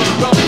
I'm